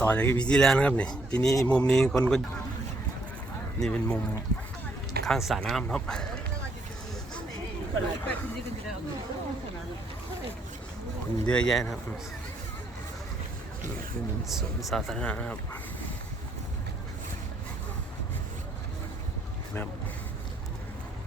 ต่อจากปีที่แล้วนะครับนี่ปีนี้มุมนี้คนก็นี่เป็นมุมข้างสระน้ำครับคนเยอะแยะนะครับเป็นสวนสาธารณะนะครับนะครับ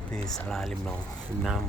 นี่ศาลาริมหนองริมน้ำ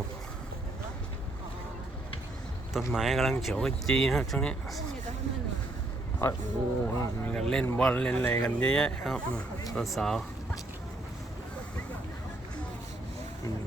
ต้นไม้กำลังเขียวขจีนะครับช่วงนี้ โอ้โหมีกันเล่นบอลเล่นอะไรกันเยอะแยะครับสาวๆอืม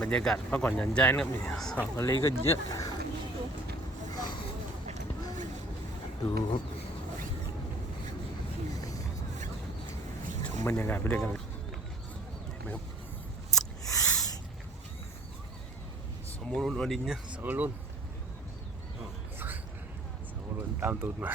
บรรยากาศพักผ่อนหย่อนใจนะครับนี่สาวทะเลก็เยอะ ดูชมบรรยากาศไปด้วยกันนไหมครับสมุนอดินเนี่ยสมุนสมุนตามตูดมา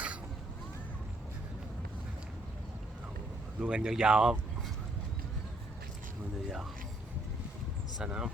เอา ดูกันยาวๆครับดูกันยาวๆสนาม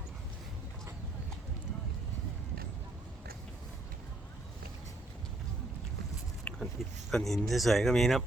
ก้อนหินก้อนหินสวยๆก็มีนะครับ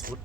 ชุด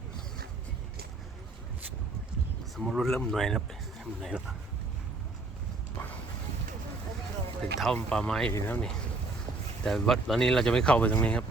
สมมติเริ่มหน่วยนะครับเริ่มหน่วยแล้วเป็นถ้ำป่าไม้อีกนะครับนี่แต่วัดตอนนี้เราจะไม่เข้าไปตรงนี้ครับ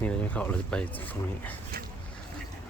นี่เราจะไม่เข้าเราจะไปตรงนี้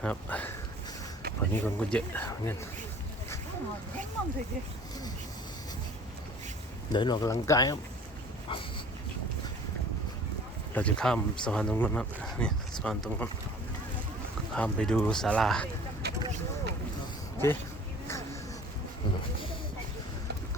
ครับฝั่งนี้คนก็เยอะเหมือนกันเดินออกกำลังกายครับ เราจะข้ามสะพานตรงนั้นครับนี่สะพานตรงนั้นข้ามไปดูศาลาโอเค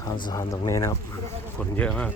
ข้ามสะพานตรงนี้นะครับคนเยอะมาก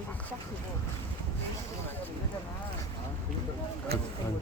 สะพาน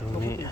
ตรงนี้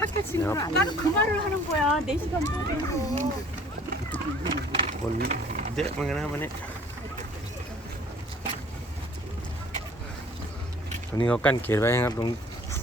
학교 친구는 안 나는 그 말을 하는 거야. 4시간 동안. คนเยอะเหมือนกันนะครับวันนี้ตรงนี้เขากั้นเขตไว้นะครับตรง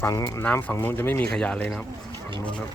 ฝั่งน้ำฝั่งนู้นจะไม่มีขยะเลยนะครับฝั่งนู้นครับ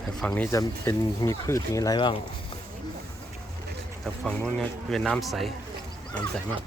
แต่ฝั่งนี้จะเป็นมีพืชมีอะไรบ้าง แต่ฝั่งนู้นเนี่ยเป็นน้ำใส น้ำใสมาก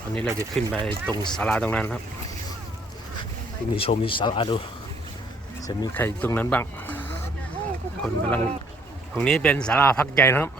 ตอนนี้เราจะขึ้นไปตรงศาลาตรงนั้นครับขึ้ นไปชมที่ศาลาดู จะมีใครตรงนั้นบ้าง คนกำลัง ตรงนี้เป็นศาลาพักใจนะครับ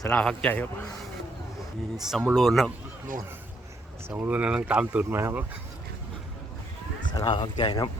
ศาลาพักใจครับมีสมุรูนครับสมุรูนกำลังตามตุดมาครับศาลาพักใจนะครับ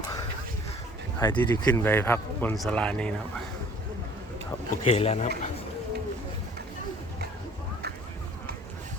ใครที่ได้ขึ้นไปพักบนศาลานี้นะครับ โอเคแล้วนะครับ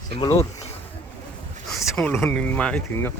สมรูนสมรูนมันมาไม่ถึงครับ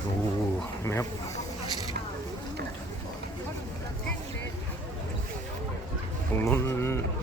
โอ้เห็ นไหมครับตรงนู้น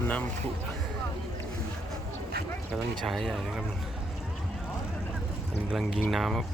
น้ำพุกำลังใช้ใหญ่นะครับมันกำลังยิงน้ำครับ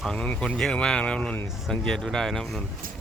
ฝั่งนู้นคนเยอะมากนะครับนนสังเกตดูได้นะครับนนเป็น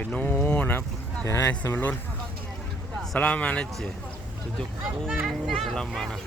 ไปโน่นนครับเดี๋ยวสมรุนสลามานะจีจุจุกโอ้สลามานะ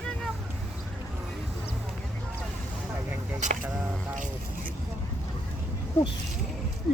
อ้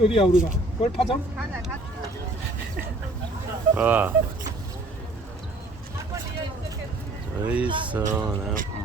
ยดียวดีกว่ะเปิดพัดซ้าเออเฮ้ยโซนะครัอื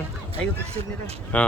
มไอ้กูคิดชุดนี่เลยอ่า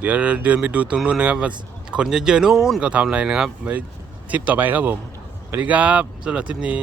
เดี๋ยวเดินไปดูตรงนู้นนะครับว่าคนเยอะๆนู้นเขาทำอะไรนะครับไว้ทริปต่อไปครับผมสวัสดีครับสำหรับทริปนี้